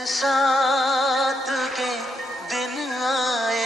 बरसात के दिन आए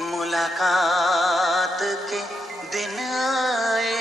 मुलाकात के दिन आए।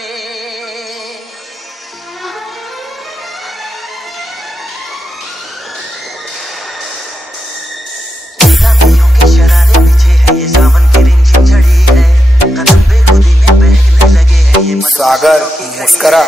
है ये सावन की है। कदम में लगे ये सागर मुस्करा।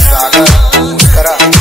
सागर मुस्करा।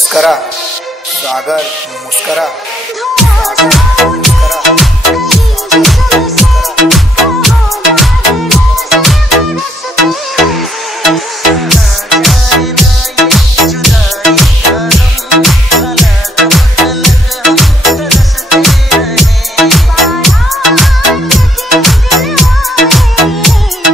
मुस्करा सागर मुस्करा।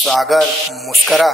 सागर मुस्करा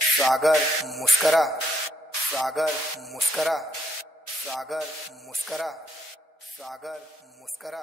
सागर मुस्करा सागर मुस्करा सागर मुस्करा सागर मुस्करा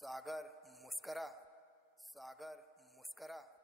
सागर मुस्करा सागर मुस्करा।